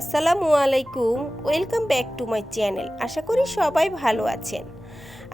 আসসালামু আলাইকুম, welcome back to my channel. আশা করি সবাই ভালো আছেন।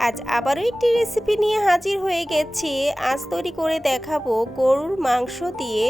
আজ আবারও একটি রেসিপি নিয়ে হাজির হয়ে গেছি। আজ তৈরি করে দেখাবো গরুর মাংস দিয়ে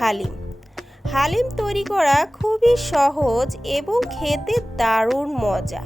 হালিম। হালিম তৈরি করা খুবই সহজ এবং খেতে দারুণ মজা।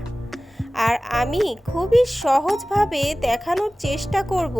আর আমি খুবই সহজভাবে দেখানোর চেষ্টা করব,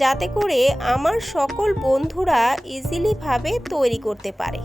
যাতে করে আমার সকল বন্ধুরা ইজিলিভাবে তৈরি করতে পারে।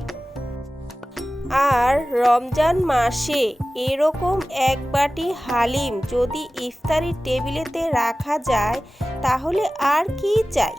আর রমজান মাসে এরকম এক বাটি হালিম যদি ইফতারির টেবিলেতে রাখা যায়, তাহলে আর কি চাই?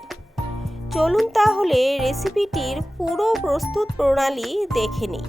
চলুন তাহলে রেসিপিটির পুরো প্রস্তুত প্রণালী দেখে নিই।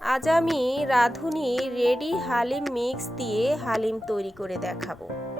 আজ আমি রাঁধুনি রেডি হালিম মিক্স দিয়ে হালিম তৈরি করে দেখাবো।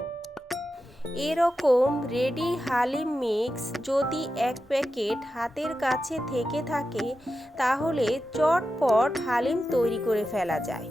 এরকম রেডি হালিম মিক্স যদি এক প্যাকেট হাতের কাছে থেকে থাকে, তাহলে চটপট হালিম তৈরি করে ফেলা যায়।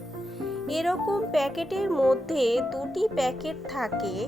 এরকম প্যাকেটের মধ্যে দুটি প্যাকেট থাকে।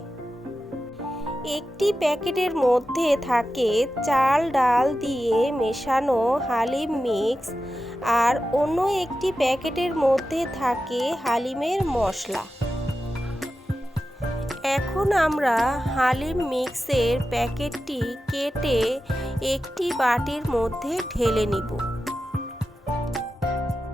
একটি প্যাকেটের মধ্যে থাকে চাল ডাল দিয়ে মেশানো হালিম মিক্স আর অন্য একটি প্যাকেটের মধ্যে থাকে হালিমের মশলা। এখন আমরা হালিম মিক্সের প্যাকেটটি কেটে একটি বাটির মধ্যে ঢেলে নিব।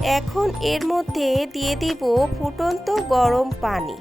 এখন এর মধ্যে দিয়ে দিব ফুটন্ত গরম পানি।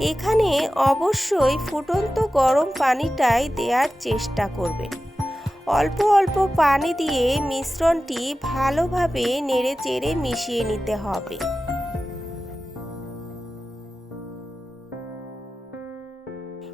এখানে অবশ্যই ফুটন্ত গরম পানিটাই দেওয়ার চেষ্টা করবেন। অল্প অল্প পানি দিয়ে মিশ্রণটি ভালোভাবে নেড়ে চেড়ে মিশিয়ে নিতে হবে।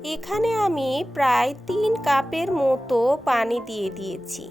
এখানে আমি প্রায় তিন কাপের মতো পানি দিয়ে দিয়েছি।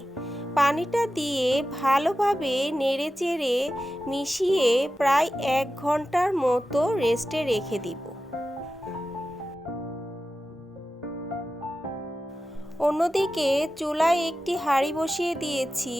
পানিটা দিয়ে ভালোভাবে নেড়ে চেড়ে মিশিয়ে প্রায় এক ঘণ্টার মতো রেস্টে রেখে দিব। অন্যদিকে চুলায় একটি হাঁড়ি বসিয়ে দিয়েছি,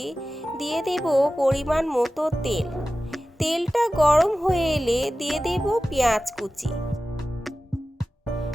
দিয়ে দেব পরিমাণ মতো তেল। তেলটা গরম হয়ে এলে দিয়ে দেব পেঁয়াজ কুচি।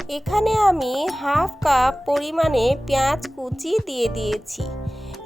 এখানে আমি হাফ কাপ পরিমাণে পেঁয়াজ কুচি দিয়ে দিয়েছি।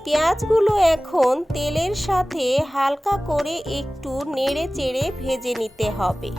পেঁয়াজগুলো এখন তেলের সাথে হালকা করে একটু নেড়ে চেড়ে ভেজে নিতে হবে।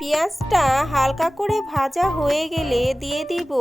পেঁয়াজটা হালকা করে ভাজা হয়ে গেলে দিয়ে দিব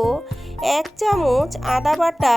এক চামচ আদা বাটা,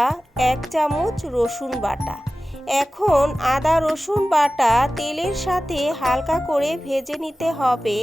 এক চামচ রসুন বাটা। এখন আদা রসুন বাটা তেলের সাথে হালকা করে ভেজে নিতে হবে।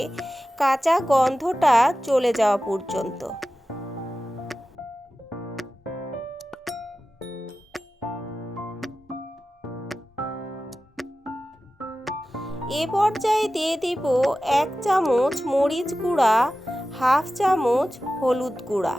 কাঁচা গন্ধটা চলে যাওয়া পর্যন্ত। এ পর্যায়ে দিয়ে দিব এক চামচ মরিচ গুঁড়া, হাফ চামচ হলুদ গুঁড়া।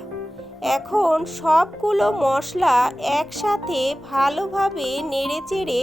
এখন সবগুলো মশলা একসাথে ভালোভাবে নেড়েচেড়ে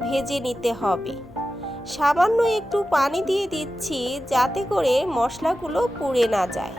ভেজে নিতে হবে। সামান্য একটু পানি দিয়ে দিচ্ছি যাতে করে মশলাগুলো পুড়ে না যায়।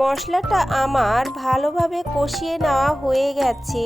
মশলাটা আমার ভালোভাবে কষিয়ে নেওয়া হয়ে গেছে।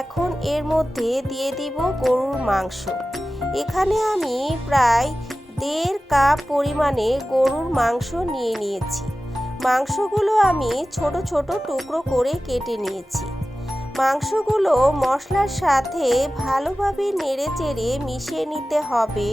এখন এর মধ্যে দিয়ে দিব গরুর মাংস। এখানে আমি প্রায় দেড় কাপ পরিমাণে গরুর মাংস নিয়ে নিয়েছি। মাংসগুলো আমি ছোট ছোট টুকরো করে কেটে নিয়েছি। মাংসগুলো মশলার সাথে ভালোভাবে নেড়ে চেড়ে মিশিয়ে নিতে হবে।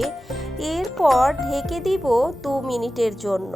এরপর ঢেকে দিব দু মিনিটের জন্য।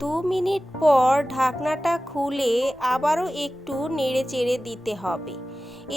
দু মিনিট পর ঢাকনাটা খুলে আবারও একটু নেড়ে চেড়ে দিতে হবে।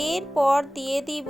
এরপর দিয়ে দিব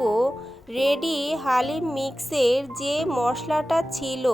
রেডি হালিম মিক্সের যে মশলাটা ছিল,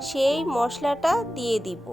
সেই মশলাটা দিয়ে দিব।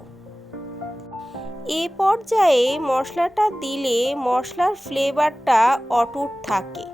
এ পর্যায়ে মশলাটা দিলে মশলার ফ্লেভারটা অটুট থাকে।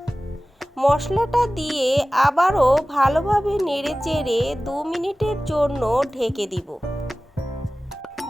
মশলাটা দিয়ে আবারও ভালোভাবে নেড়ে চেড়ে দু মিনিটের জন্য ঢেকে দিব।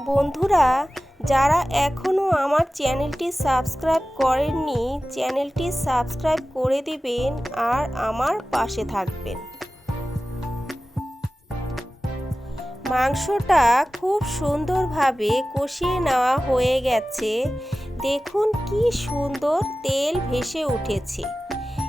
বন্ধুরা, যারা এখনও আমার চ্যানেলটি সাবস্ক্রাইব করেননি, চ্যানেলটি সাবস্ক্রাইব করে দিবেন আর আমার পাশে থাকবেন। মাংসটা খুব সুন্দরভাবে কষিয়ে নেওয়া হয়ে গেছে। দেখুন কি সুন্দর তেল ভেসে উঠেছে।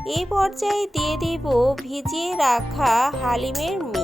এই পর্যায়ে দিয়ে দেব ভিজিয়ে রাখা হালিমের মিক্স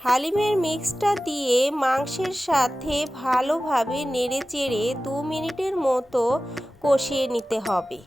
হালিমের মিক্সটা দিয়ে মাংসের সাথে ভালোভাবে নেড়েচেড়ে দু মিনিটের মতো কষিয়ে নিতে হবে।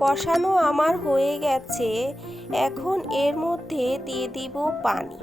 কষানো আমার হয়ে গেছে। এখন এর মধ্যে দিয়ে দিব পানি।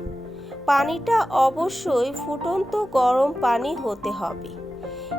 পানিটা অবশ্যই ফুটন্ত গরম পানি হতে হবে।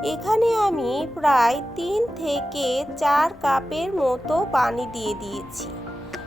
এখানে আমি প্রায় তিন থেকে চার কাপের মতো পানি দিয়ে দিয়েছি।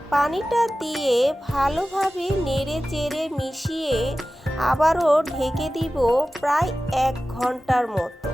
পানিটা দিয়ে ভালোভাবে নেড়ে চেড়ে মিশিয়ে আবারও ঢেকে দিব প্রায় এক ঘণ্টার মতো।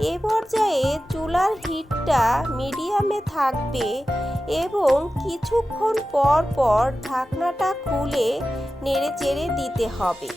এ পর্যায়ে চুলার হিটটা মিডিয়ামে থাকবে এবং কিছুক্ষণ পর পর ঢাকনাটা খুলে নেড়ে চেড়ে দিতে হবে।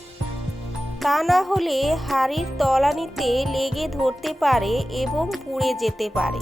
তা না হলে হাড়ির তলানিতে লেগে ধরতে পারে এবং পুড়ে যেতে পারে।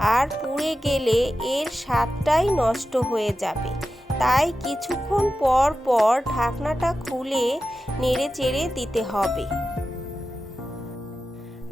আর পুড়ে গেলে এর স্বাদটাই নষ্ট হয়ে যাবে। তাই কিছুক্ষণ পর পর ঢাকনাটা খুলে নেড়ে চেড়ে দিতে হবে।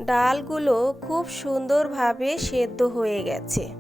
ডালগুলো খুব সুন্দরভাবে সেদ্ধ হয়ে গেছে।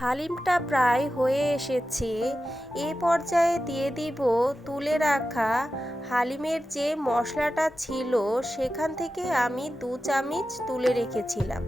হালিমটা প্রায় হয়ে এসেছে। এ পর্যায়ে দিয়ে দিব তুলে রাখা হালিমের যে মশলাটা ছিল, সেখান থেকে আমি দু চামচ তুলে রেখেছিলাম।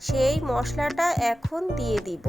সেই মশলাটা এখন দিয়ে দিব।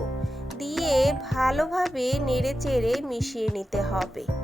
দিয়ে ভালোভাবে নেড়েচেড়ে মিশিয়ে নিতে হবে।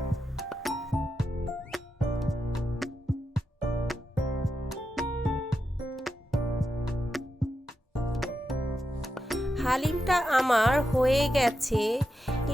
হালিমটা আমার হয়ে গেছে।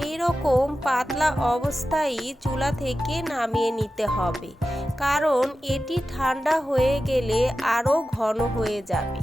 এরকম পাতলা অবস্থায় চুলা থেকে নামিয়ে নিতে হবে। কারণ এটি ঠান্ডা হয়ে গেলে আরও ঘন হয়ে যাবে।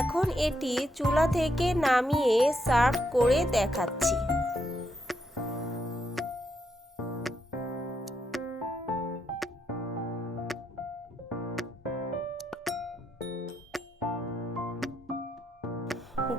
এখন এটি চুলা থেকে নামিয়ে সার্ভ করে দেখাচ্ছি।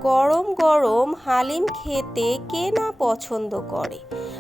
গরম গরম হালিম খেতে কে না পছন্দ করে?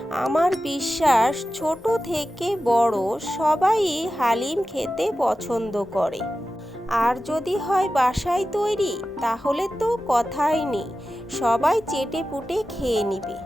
আমার বিশ্বাস ছোট থেকে বড় সবাই হালিম খেতে পছন্দ করে। আর যদি হয় বাসায় তৈরি, তাহলে তো কথাই নেই, সবাই চেটে পুটে খেয়ে নিবে।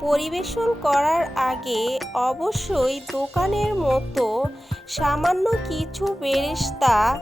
পরিবেশন করার আগে অবশ্যই দোকানের মতো সামান্য কিছু বেরেস্তা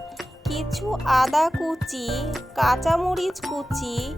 কিছু আদা কুচি, কাঁচামরিচ কুচি,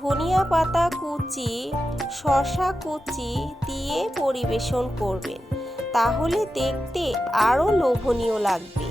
ধনিয়া পাতা কুচি শশা কুচি দিয়ে পরিবেশন করবেন। তাহলে দেখতে আরও লোভনীয় লাগবে।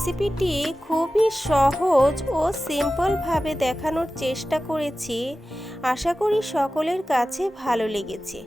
রেসিপিটি খুবই সহজ ও সিম্পলভাবে দেখানোর চেষ্টা করেছি। আশা করি সকলের কাছে ভালো লেগেছে।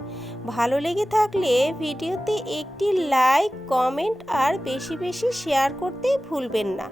ভালো লেগে থাকলে ভিডিওতে একটি লাইক, কমেন্ট আর বেশি বেশি শেয়ার করতে ভুলবেন না।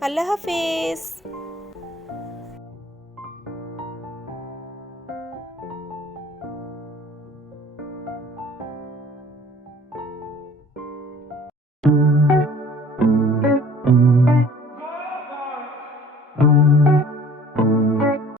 আল্লাহ হাফেজ।